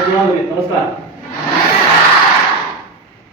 नमस्कार.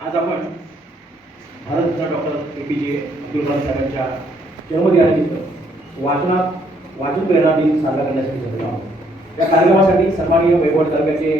आज आपण भारतरत्न डॉक्टर ए पी जे अब्दुल कलाम साहेबांच्या जन्मदिनानिमित्त वाचनात वाचन प्रेरणा दिन साजरा करण्यासाठी झालेलो आहोत. या कार्यक्रमासाठी सन्माननीय वैभव तालुक्याचे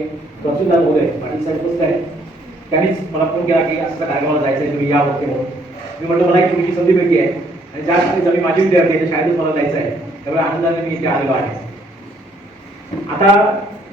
तहसीलदार महोदय पाटील साहेब उपस्थित आहेत. त्यांनीच मला फोन केला की असं कार्यक्रमाला जायचं आहे तुम्ही या वक्ते म्हणून मी म्हटलं मला एक तुमची संधी भेटली आहे. आणि ज्या ठिकाणी मी माझी विद्यार्थी आहे त्या शाळेतच मला जायचं आहे त्यामुळे आनंदाने मी इथे आलेलो आहे. आता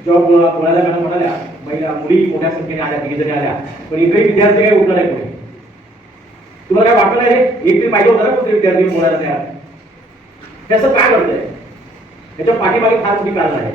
जॉब बोला- बोलायला मॅडम म्हणाल्या महिला मुली मोठ्या संख्येने आल्या तिघी जणी आल्या. पण इकडे विद्यार्थी काही उठला नाही कोणी? तुम्हाला काय वाटलं नाही रे? एक तरी पाहिजे होता ना कोणतरी विद्यार्थी बोलायला तयार त्याचं काय घडतंय? त्याच्या पाठीमागे फार मोठी कारण आहे.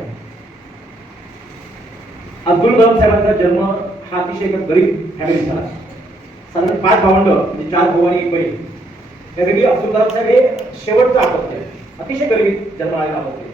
अब्दुल कलाम साहेबांचा जन्म हा अतिशय एका गरीब फॅमिली झाला. साधारण पाच भावंड म्हणजे चार भाऊ आणि एक बहीण. त्यापैकी अब्दुल कलाम साहेब हे शेवटचं अपत्य आहे. अतिशय गरीब जन्म आलेला अपत्य आहे.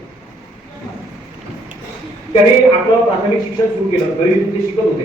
त्यांनी आपलं प्राथमिक शिक्षण सुरू केलं घरी ते शिकत होते.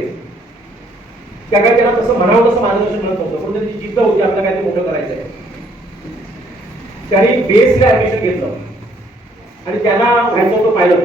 त्या काय त्याला तसं म्हणावं तसं मार्गदर्शन मिळत नव्हतं पण त्यांची जिद्द होती आपल्याला काय ते मोठं करायचं आहे त्यांनी बीएससी ला ऍडमिशन घेतलं. आणि त्याला व्हायचं होतं पायलट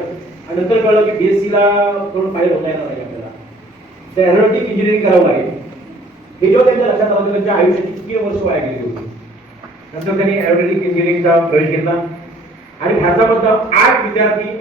आणि नंतर कळलं की बीएससी ला करून पायलट होता येणार नाही आपल्याला. तर एरोनॉटिक इंजिनिअरिंग करावं लागेल. हे जेव्हा त्यांच्या लक्षात आलं त्यांच्या आयुष्याची किती वर्ष वाया गेली होती. नंतर त्यांनी एरोनॉटिक इंजिनिअरिंगचा प्रवेश घेतला. आणि भारतामधलं आठ विद्यार्थी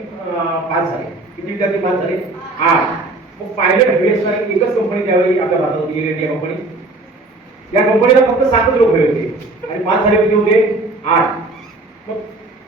पास झाले. किती विद्यार्थी पास झाले? आठ. मग पायलट हवी असणारी एकच कंपनी त्यावेळी आपल्या भारतात होती एअर इंडिया कंपनी या कंपनीला फक्त सातच लोक हवे होते. आणि पाच झाले किती होते आठ. मग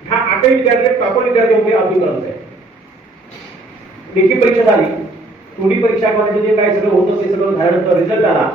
ह्या आठही विद्यार्थी टॉपर विद्यार्थी होते अब्दुल कलाम साहेब. लेखी परीक्षा झाली. थोडी परीक्षा करायचं जे काही सगळं होतं ते सगळं झाल्यानंतर रिझल्ट आला.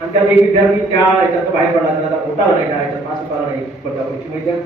आणि त्यात एक विद्यार्थी त्या याच्यात बाहेर पडला त्याला होता नाही त्या याच्यात पास होता नाही स्पर्धा परीक्षेमध्ये.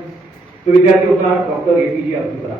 तो विद्यार्थी होता डॉक्टर ए पी जे अब्दुल कलाम.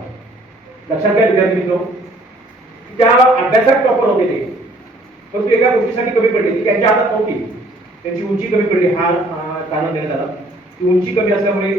लक्षात घ्या विद्यार्थी मित्र त्या अभ्यासात टॉपर होते ते. परंतु एका गोष्टीसाठी कमी पडले ती त्यांच्या हातात नव्हती. त्यांची उंची कमी पडली. हा हा कारण देण्यात आला. ती उंची कमी असल्यामुळे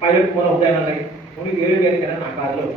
पायलट मला होता येणार नाही. म्हणून गेले त्यांनी त्यांना नाकारलं.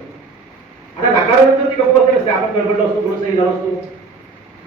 आता नाकारल्यानंतर ती गप्प असते. आपण गडबडलो असतो थोडंसं हे झालं असतो.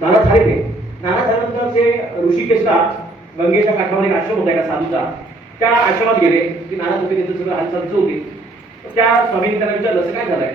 नाराज झाले ते. नाराज झाल्यानंतर ते ऋषिकेशला गंगेच्या काठावर एक आश्रम होता एका साधूचा. त्या आश्रमात गेले. ते नाराज होते त्यांचं सगळं हालचाल होते. तर त्या स्वामींनी त्यांना विचारलं असं काय झालंय?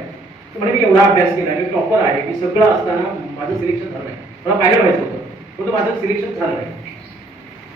म्हणे मी एवढा अभ्यास केला मी टॉपर आहे मी सगळं असताना माझं सिलेक्शन झालं नाही. मला पाहिलं व्हायचं होतं परंतु माझं सिलेक्शन झालं नाही.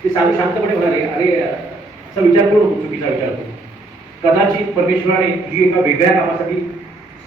ते साधू शांतपणे म्हणाले अरे असा विचार करू नको चुकीचा विचार करू कदाचित परमेश्वराने तुझी एका वेगळ्या कामासाठी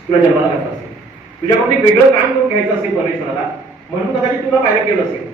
तुला जन्माला घातला असेल. तुझ्याकडून एक वेगळं काम करून घ्यायचं असेल परमेश्वराला म्हणून कदाचित तुला पाहिलं केलं असेल.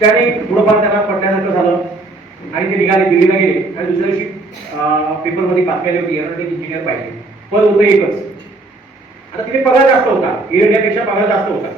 त्याने थोडंफार त्यांना पडण्यासारखं झालं. आणि ते निघाले दिल्लीला गेले. आणि दुसऱ्या दिवशी पेपरमध्ये बातम्या आली होती एरोनॉटिक इंजिनियर पाहिजे पद होतं एकच. आता तिथे पगार जास्त होता. एअर इंडियापेक्षा पगार जास्त होता.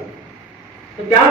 तर त्या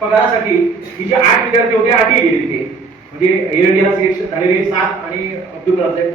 पगारासाठी ही जे आठ विद्यार्थी होते आठही गेले तिथे. म्हणजे एअर इंडियाला सिलेक्शन झालेले सात आणि अब्दुल कलाम साहेब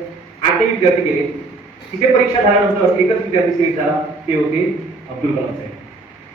आठही विद्यार्थी गेले. तिथे परीक्षा झाल्यानंतर एकच विद्यार्थी सिलेक्ट झाला ते होते अब्दुल कलाम साहेब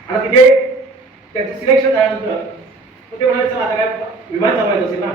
आता तिथे त्याचं सिलेक्शन झाल्यानंतर ते म्हणाले चला आता काय विमान चालवायचं असेल ना?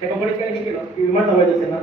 त्या कंपनीत काय हे केलं की विमान चालवायचं असेल ना?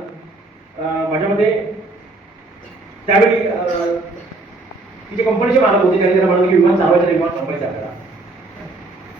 माझ्यामध्ये माझ्या मते त्यावेळी अं, कंपनीचे मालक होते त्यांनी त्याला म्हणाले की विमान चालवायचं विमान कंपनी आपल्याला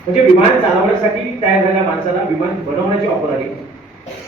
म्हणजे विमान चालवण्यासाठी तयार झालेल्या माणसाला विमान बनवण्याची ऑफर आली.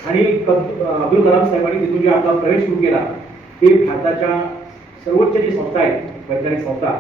आणि अब्दुल कलाम साहेबांनी तिथून जे आपला प्रवेश सुरू केला ते भारताच्या सर्वोच्च जी संस्था आहे वैज्ञानिक संस्था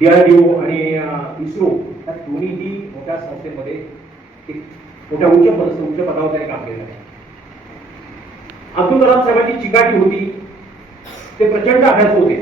डीआरडीओ आणि इस्रो या दोन्हीही मोठ्या संस्थेमध्ये मोठ्या उच्च पद उच्च पदावर त्याने काम केलेलं आहे. अब्दुल कलाम साहेबांची चिकाटी होती. ते प्रचंड अभ्यास होते.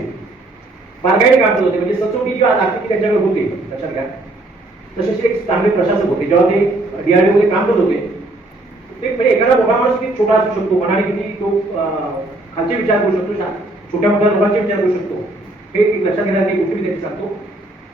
मार्गाने काढत होते. म्हणजे सचोटी जी लागते ती त्यांच्याकडे होती. लक्षात घ्या. तसेच एक चांगले प्रशासक होते. जेव्हा ते डीआरडीओ मध्ये काम करत होते ते म्हणजे एखादा मोठा माणूस किती छोटा असू शकतो मनाने किती तो खालचे विचार करू शकतो छोट्या मोठ्या लोकांचे विचार करू शकतो. हे एक लक्षात घेण्यात गोष्ट मी त्यांनी सांगतो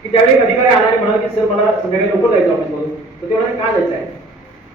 की त्यावेळी अधिकारी आला आणि म्हणाला की सर मला संध्याकाळी लवकर जायचं ऑफिसमधून. तर ते म्हणाले का जायचं आहे?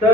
तर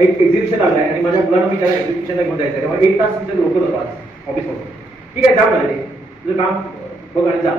एक एक्झिबिशन आलं आहे आणि माझ्या मुलांना मी त्याला एक्झिबिशनला घेऊन जायचं आहे. तेव्हा एक तास तुमच्या लवकर होतो आज ठीक आहे जा म्हणाले तुझं काम बघ आणि जा.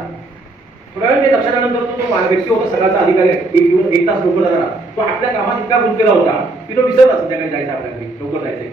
थोड्या वेळ मी लक्षात आल्यानंतर तो जो व्यक्ती होता सगळ्याचा अधिकारी एक दिवस एक तास लवकर झाला तो आपल्या कामात इतका गुंतलेला होता की तो विसरला संध्याकाळी जायचं आपल्या घरी. लवकर जायचं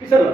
विसरला.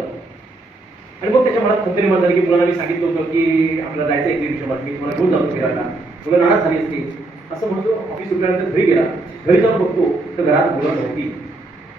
आणि मग त्याच्या मनात खंत निर्माण की मुलांना मी सांगितलं होतं की आपल्याला जायचं एक्झिबिशन मी तुम्हाला घेऊन जातो फिरायला. मुलं नाराज झाली असती. असं म्हणतो ऑफिस सुटल्यानंतर घरी गेला. घरी जाऊन बघतो तर घरात मुलं नव्हती.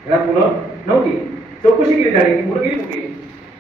घरात मुलं नव्हती. चौकशी केली त्याने की मुलं गेली कुठे?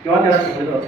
तेव्हा त्याला समजलं.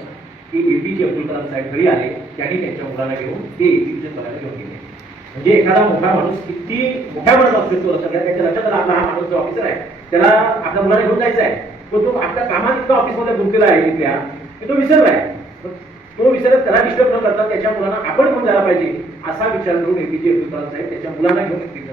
की एपीजे अब्दुल कलाम साहेब घरी आले त्यांनी त्यांच्या मुलाला घेऊन ते एपीजे बघायला घेऊन गेले. म्हणजे एखादा मोठा माणूस किती मोठ्या मनात असतो तो सगळ्या त्याच्या लक्षात आला आपला हा माणूस जो ऑफिसर आहे त्याला आपल्या मुलाला घेऊन जायचं आहे पण तो आपल्या कामात इतका ऑफिसमध्ये गुंतलेला आहे तिथल्या की तो विसरलाय तो विसरत त्याला डिस्टर्ब न करता त्याच्या मुलांना आपण घेऊन जायला पाहिजे असा विचार करून एपीजे अब्दुल कलाम साहेब त्याच्या मुलांना घेऊन ट्रीटमेंट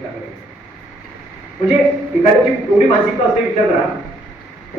म्हणजे एखाद्याची एवढी मानसिकता असते विचार करा.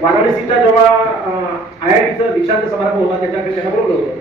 वाराणसीचा जेव्हा आय आय टीचा दीक्षांत समारंभ होता त्याच्याकडे त्यांना बोलवलं होतं.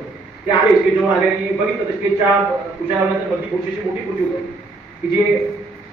ते आले स्टेजवर आले आणि बघितलं तर स्टेजच्या तुषारानंतर मधली मोठी खुर्ची होती. की जे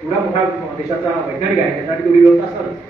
एवढा मोठा देशाचा वैज्ञानिक आहे त्यासाठी तेवढी व्यवस्था असणारच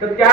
तर त्या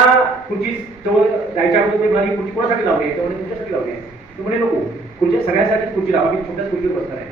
खुर्ची जवळ जायच्या अगोदर ते म्हणाली खुर्ची कोणासाठी लावली आहे? तेव्हा तुमच्यासाठी लावली आहे. ते म्हणे नको. खुर्ची सगळ्यासाठीच खुर्ची लावा मी छोट्याच खुर्चीवर बसणार आहे.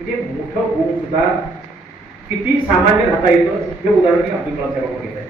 म्हणजे मोठं होऊन सुद्धा किती सामान्य राहता येतं हे उदाहरण मी अब्दुल कलाम साहेबांकडून घेत आहे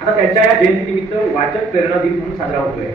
आता त्यांच्या या जयंतीनिमित्त वाचक प्रेरणा दिन म्हणून साजरा होतोय.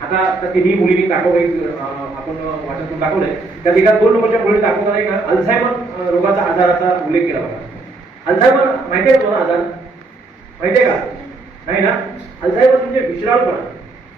आता आता तिन्ही मुलींनी दाखवलंय आपण वाचन दाखवलंय. त्यात एका दोन नंबरच्या मुलीने दाखवताना एक अल्झायमर रोगाचा आजाराचा उल्लेख केला होता. अल्झायमर माहिती आहे तुम्हाला आजार? माहिती आहे का? नाही ना? अल्झायमर म्हणजे विश्राळपणा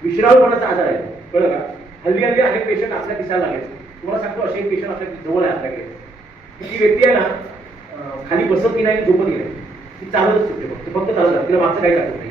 विश्राळपणाचा आजार आहे. कळलं का? हल्ली हल्ली अनेक पेशंट आपल्या दिसायला लागले तुम्हाला सांगतो असे एक पेशंट आपल्या जवळ आहे आपल्याकडे. ती व्यक्ती आहे ना खाली बसत की नाही झोपत की नाही. ती चालतच सुटते फक्त. फक्त चालत तिला मागचं काही दाखवत नाही.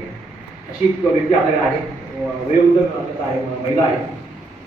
अशी एक व्यक्ती आपल्याकडे आहे. वयोवृद्ध आपल्याचा आहे महिला आहे.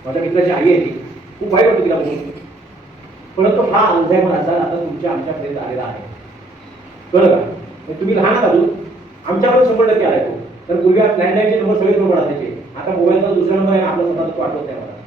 माझ्या मित्राची आई आहे ती. खूप वाईट होती तिला बघून. परंतु हा अल्झायमर आजार आता तुमच्या आमच्यापर्यंत आलेला आहे. बरं का? म्हणजे तुम्ही लहान आहात अजून. आमच्याकडे शंभर टक्के आलाय तो. तर पूर्वी लँडलाईनचे नंबर सगळे नंबर असायचे आता मोबाईलचा दुसरा नंबर आहे आपला स्वतःचा तो आठवत नाही मला.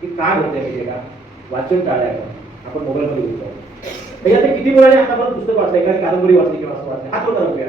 की काय होतंय म्हणजे का? वाचन टाळाय आपण. मोबाईलमध्ये बोलतो त्याच्यात ते किती आता आतापर्यंत पुस्तक वाचलंय? एखादी कादंबरी वाचली किंवा असं वाचलं हात होता रुपया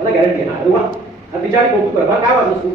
मला गॅरंटी आहे ना. अरे वा. आता तिच्या आणि कौतुक कर. मला काय वाचलंस तू?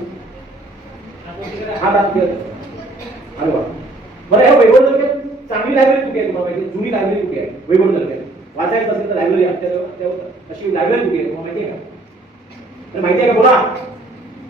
हा दात अरे वा. बरं हे वैभव तालुक्यात चांगली लायब्ररी कुठे आहे तुम्हाला माहिती? आहे? जुनी लायब्ररी कुठे आहे? वैभव तालुक्यात वाचायचं असेल तर लायब्ररी अशी लायब्ररी कुठे आहे तुम्हाला माहिती आहे का? तर माहिती आहे का? बोला.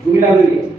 जुनी लायब्ररी आहे.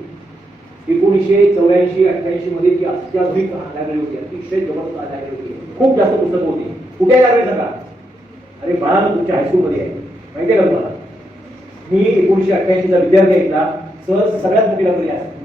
एकोणीसशे चौऱ्याऐंशी अठ्ठ्याऐंशी मध्ये जी अत्याधुनिक लायब्ररी होती. अतिशय जबरदस्त लायब्ररी होती. खूप जास्त पुस्तकं होती. कुठे लायब्ररी सांगा? अरे बाळा तुमच्या हायस्कूलमध्ये आहे. माहिती आहे का तुम्हाला? मी एकोणीशे अठ्ठ्याऐंशीचा विद्यार्थी आहे सहज सगळ्यात मोठी लागली आहे.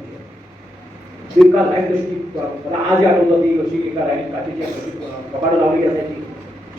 दीर्घा लाईन कशी मला आज आठवतं ती कशी एका लाईन काचेची कपाट कपाडं लावलेली असायची.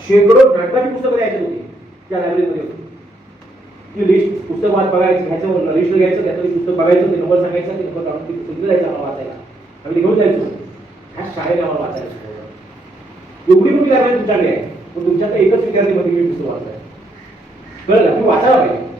शेकडो नाटकाची पुस्तकं द्यायची होती. त्या लायब्ररीमध्ये होती. ती लिस्ट पुस्तक वाच बघायचं घ्यायचं लिस्ट घ्यायचं त्यातलं पुस्तक बघायचं ते नंबर सांगायचं ते नंबर काढून ती पुस्तक जायचं आम्हाला वाचायला. आम्ही ते घेऊन जायचो. ह्या शाळेने आम्हाला वाचायला शिकवलं. एवढी मोठी लायब्ररी तुमच्याकडे आहे. पण तुमच्याकडे एकच विद्यार्थी मध्ये मी पुस्तक वाचताय. कळलं? का? तुम्ही वाचायला पाहिजे.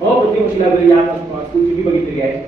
हो, अप्रतिम वेळ या संस्कृती मी बघितलेली आहे.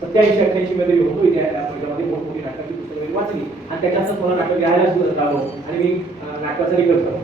सत्याऐंशी अठ्ठ्याऐंशी मध्ये मी होतो इथे त्यामध्ये मोठमोठी नाटकाची पुस्तकं मी वाचली. आणि त्याच्यातच मला नाटक लिहायला सुद्धा लागलो आणि मी नाटकाचा रेकॉर्ड झालो.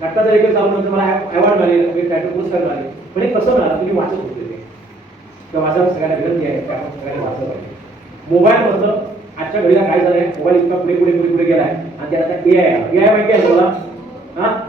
नाटकाचा रेकॉर्ड झालो नंतर मला अवॉर्ड मिळाले मी टायटल पुरस्कार मिळाले. पण हे कसं मिळालं तुम्ही वाचत होते ते. त्या वाचायला सगळ्यांना विनंती आहे की आपण सगळ्यांना वाचलं पाहिजे. मोबाईल मधलं आजच्या घडीला काय झालंय मोबाईल इतका पुढे पुढे पुढे पुढे गेलाय. आणि त्याला आता ए आय ए आय माहिती आहे तुम्हाला? हा?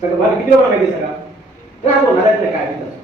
सगळं मला किती लोकांना माहिती आहे सगळं? तर बोलणार काय? माहिती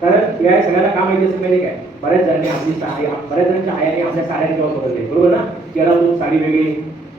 कारण या सगळ्यांना काम माहिती असेल नाही काय? बऱ्याच जणांनी आपली साडी बऱ्याच जणांच्या आयाने आपल्या साड्या जेव्हा बदलले बरोबर ना? केरळातून साडी वेगळी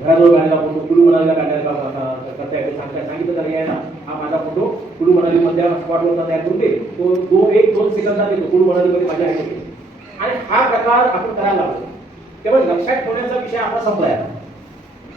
घराजवळ काढलेला फोटो कुलू मनालीला काढायला करता येतो सांगता सांगितलं तर यायला. हा माझा फोटो कुलू मनाली मधल्या स्पॉटवर तयार करून दे. तो दो एक दोन सेकंदात येतो कुलू मनालीमध्ये माझ्या आहे आणि हा प्रकार आपण करायला लागतो तेव्हा लक्षात ठेवण्याचा विषय आपला संपलाय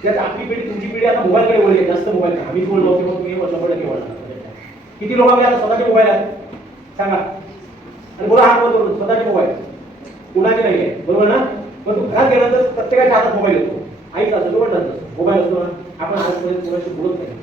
त्यात आपली पिढी तुमची पिढी आता मोबाईलकडे वळली जास्त मोबाईल आम्ही बोललो किंवा तुम्ही शंभर टक्के किती लोकांकडे आता स्वतःचे मोबाईल आहेत? सांगा. आणि बोला हात बोलतो स्वतःचे मोबाईल. कुणाचे नाही आहे बरोबर ना? पण तू घरात गेल्यानंतर प्रत्येकाच्या हातात मोबाईल येतो. आईचा असतो वडिलांचा असतो मोबाईल असतो ना? आपण आजपर्यंत कोणाशी बोलत नाही.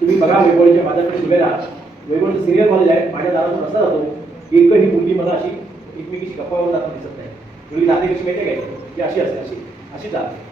तुम्ही बघा वैभवच्या माझ्याकडे शिवेला वैभवचं सिरियल कॉलेज आहे. माझ्या दारातून रस्ता जातो एकही मुलगी मला अशी एकमेकीची गप्पावर जाताना दिसत नाही. मुलगी जाते कशी माहिती काय ती अशी असते अशी. अशी जाते.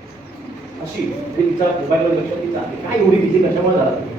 अशी. म्हणजे तिचा मोबाईलवर लक्ष ती जाते काय एवढी बिझी कशामुळे झाला? तुम्ही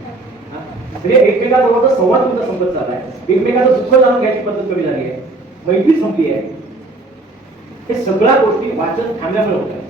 म्हणजे संवाद तुमचा संपत चाललाय एकमेकाचं दुःख जाणून घ्यायची पद्धत कमी झाली आहे. मैत्री संपली आहे. हे सगळ्या गोष्टी वाचन थांबल्यामुळे होत आहे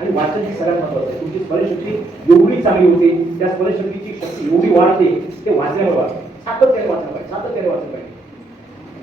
आणि वाचन हे सगळ्यात महत्वाचं आहे. तुमची स्मरणशक्ती एवढी चांगली होते त्या स्मरणशक्तीची शक्ती एवढी वाढते ते वाचल्यामुळे वाढते. सातत्याने वाचलं पाहिजे सातत्याने वाचलं पाहिजे.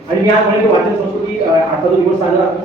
आणि मी आज म्हणेन वाचन संस्कृती आता आजचा जो दिवस साजरा आपण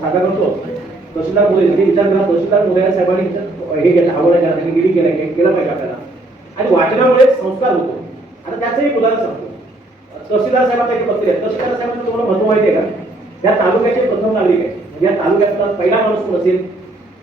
साजरा करतो तहसीलदार मोदय विचार करा तहसीलदार मोदय साहेबांनी हे केलं आवड त्यांनी गिरी केलं केलं पाहिजे आपल्याला. आणि वाचनामुळे संस्कार होतो. आता त्याचं एक उदाहरण सांगतो. तहसीलदार साहेबांना एक पत्र आहे तहसीलदार साहेबांचं तुम्हाला महत्त्व माहिती आहे का? या तालुक्याचे प्रथम नागरिक आहे म्हणजे या तालुक्यातला पहिला माणूस कोण असेल?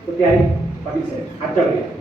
तर ते आहे पाटील साहेब आजच्या वेळेला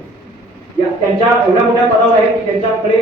या त्यांच्या एवढ्या मोठ्या पदावर आहे की त्यांच्याकडे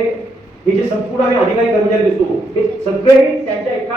हे जे संपूर्ण आम्ही अधिकारी कर्मचारी दिसतो हे सगळेही त्यांच्या एका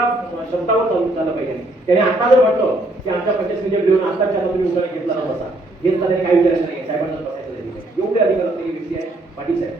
शब्दावर चालू चाललं पाहिजे. त्याने आता जर म्हटलं की आमच्या पंचायत समिती घेऊन आताच्या आता तुम्ही उद्या घेतला ना बसा घेतला त्याने काय विचारायचं नाही. साहेबांना बसायचं नाही. एवढे अधिकार असलेली व्यक्ती आहे पाटील साहेब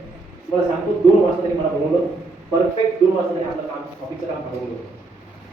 तुम्हाला सांगतो दोन वाजता त्यांनी मला बोलवलं. परफेक्ट दोन वाजता आपलं काम ऑफिसचं काम थांबवलं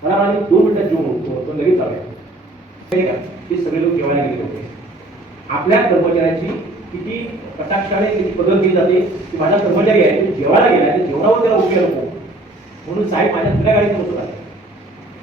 मला माझी दोन मिनिटात जेवण होतो तो लगेच चालू आहे. ते सगळे लोक जेवायला गेले होते. आपल्या कर्मचाऱ्याची किती कटाक्षाने किती पदर दिली जाते की माझा कर्मचारी आहे तो जेवायला गेला आणि जेवणावर त्याला उपयोग नको म्हणून साहेब माझ्या तुझ्या गाडीत बसत आले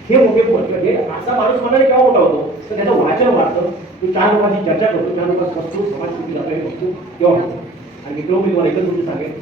हे मोठे पण किंवा असा माणूस मनाने का मोठा होतो तर त्याचं वाचन वाढतं तो चार लोकांची चर्चा करतो चार लोकांना बसतो समाज किती जातो हे बघतो तेव्हा आणि मित्र मी तुम्हाला एकच गोष्ट सांगेन.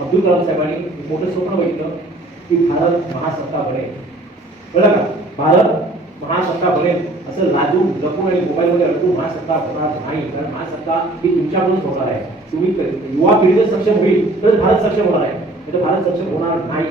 अब्दुल कलाम साहेबांनी मोठं स्वप्न बघितलं की भारत महासत्ता बनेल. बरं का? भारत महासत्ता बनेल असं लाजू जपून आणि मोबाईलमध्ये अडकून महासत्ता होणार नाही. कारण महासत्ता ही तुमच्याकडूनच होणार आहे. तुम्ही युवा पिढी जर सक्षम होईल तर भारत सक्षम होणार आहे. तर भारत सक्षम होणार नाही.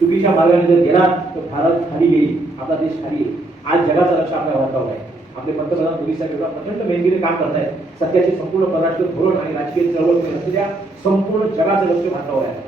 चुकीच्या मार्गाने जर गेला तर भारत खाली येईल. आपला देश खाली येईल. आज जगाचं लक्ष आपल्या भारतावर आहे. आपले पंतप्रधान मोदी साहेब एवढा प्रचंड मेहनतीने काम करतायत. सध्याचे संपूर्ण परराष्ट्र धोरण आणि राजकीय चळवळ असलेल्या संपूर्ण जगाचं लक्ष भारतावर आहे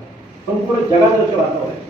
संपूर्ण जगाचं लक्ष भारतावर आहे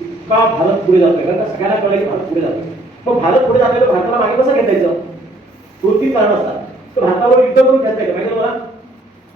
इतका भारत पुढे जातोय. कारण का सगळ्यांना कळलं की भारत पुढे जातोय. मग भारत पुढे जातोय भारताला मागे कसं घेता कृती कारण असतात. तर भारतावर युद्ध करून घेता येतं. माहिती मला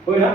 होय ना?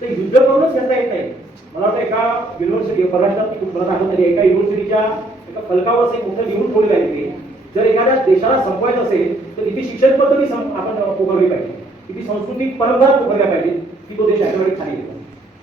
ते युद्ध करूनच घेता येत नाही. मला वाटतं एका युनिव्हर्सिटी परराष्ट्रात मला दाखवत तरी एका युनिव्हर्सिटीच्या एका फलकावर असं एक मोठं लिहून ठेवलेलं आहे तिथे. जर एखाद्या देशाला संपवायचं असेल तर तिथे शिक्षण पद्धती आपण उभारली पाहिजे. तिथे सांस्कृतिक परंपरा उभारल्या पाहिजे की तो देश ऑटोमॅटिक खाली येतो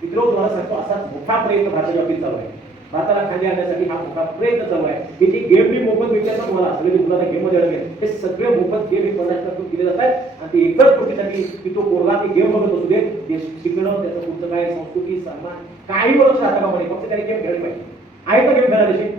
मित्र तुम्हाला सांगतो असा मोठा प्रयत्न भारताच्या बाबतीत चालू आहे. भारताला खाली आणण्यासाठी हा मोठा प्रयत्न चालू आहे. की जी गेम मी मोफत विचार ना तुम्हाला सगळे मुलांना गेममध्ये अडकले हे सगळे मोफत गेम हे परराष्ट्रातून दिले जात आहेत आणि ते एकच गोष्टीसाठी की तो पोरगा ते गेम बघत असू दे ते शिकणं त्याचं पुढचं काय संस्कृती सन्मान काही वर्ष आता का म्हणे? फक्त त्याने गेम खेळले पाहिजे. आहे का गेम खेळायला तशी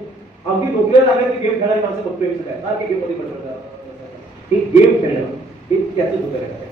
अगदी नोकरीला लागले की गेम खेळायला माणसं बघतोय सगळ्या. सारखे गेममध्ये पडतात ते गेम खेळणं हे त्याचं धोका आहे.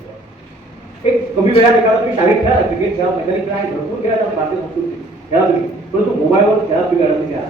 एक कमी वेळा निघाला तुम्ही शाळेत खेळा क्रिकेट खेळा मैदानी खेळा हे भरपूर खेळा भारतीय संस्कृती खेळा तुम्ही. परंतु मोबाईलवर खेळा तुम्ही अडकून घ्या.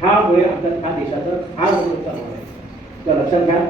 ह्यामुळे आमच्या ह्या देशाचं फार मोठं नुकसान होणार आहे. तर लक्षात घ्या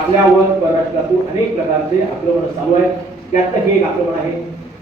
आपल्यावर परराष्ट्रातून अनेक प्रकारचे आक्रमण चालू आहे त्यातलं हे एक आक्रमण आहे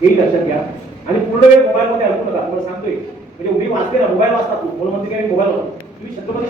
हेही लक्षात घ्या. आणि पूर्ण वेळ मोबाईलमध्ये अडकू नका. तुम्हाला सांगतोय म्हणजे मी वाचते ना मोबाईल वाचतात म्हणून म्हणते की मोबाईल वाचतो तुम्ही छत्रपती